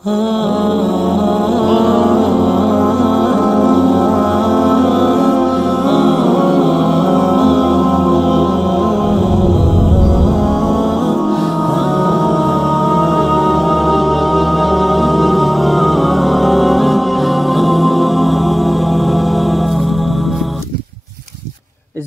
इस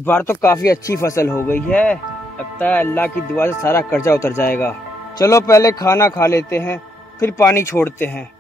बार तो काफ़ी अच्छी फ़सल हो गई है। लगता है अल्लाह की दुआ से सारा कर्जा उतर जाएगा। चलो पहले खाना खा लेते हैं। फिर पानी छोड़ते हैं।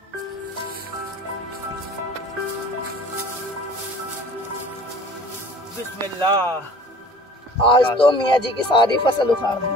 आज तो मियाँ जी की सारी फ़सल उखाड़ दी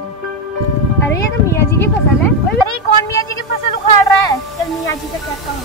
अरे ये तो मियाँ जी की फ़सल है। अरे ये कौन मियाँ जी की फ़सल उखाड़ रहा है? चल मियाँ जी का क्या काम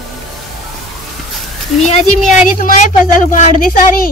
मियाँ जी मियाँ जी तुम्हारी फ़सल उखाड़ दी सारी।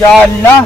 या अल्लाह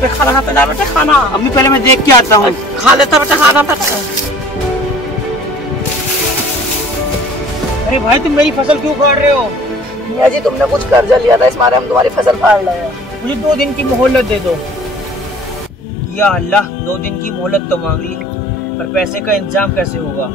पे खाना खाता ना बेटा खाना। अम्मी पहले मैं देख के आता हूँ। खा लेता बेटा खाना बेटा। अरे भाई तुम मेरी फ़सल क्यों उखाड़ रहे हो? मियाँ जी तुमने कुछ कर्जा लिया था इस मारे हम तुम्हारी फ़सल फाड़ रहे हैं। मुझे दो दिन की मोहलत दे दो। या अल्लाह दो दिन की मोहलत तो मांग ली पर पैसे का इंतज़ाम कैसे होगा?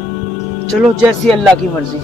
चलो जैसी अल्लाह की मर्ज़ी।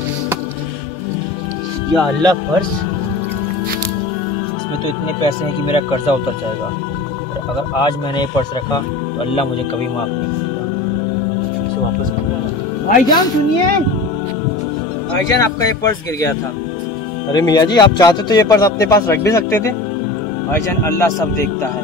या अल्लाह फ़र्ज़? इसमें तो इतने पैसे हैं कि मेरा कर्जा उतर जाएगा। और अगर आज मैंने ये पर्स रखा तो अल्लाह मुझे कभी माफ़ नहीं करेगा। इसे वापस भाईजान सुनिए। भाईजान आपका ये पर्स गिर गया था। अरे मियाँ जी आप चाहते तो ये पर्स अपने पास रख भी सकते थे। भाईजान अल्लाह सब देखता है।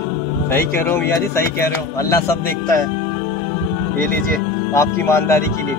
सही कह रहे हो मियाँ जी सही कह रहे हो। अल्लाह सब देखता है। ये लीजिए आपकी ईमानदारी के लिए।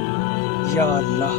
या अल्लाह।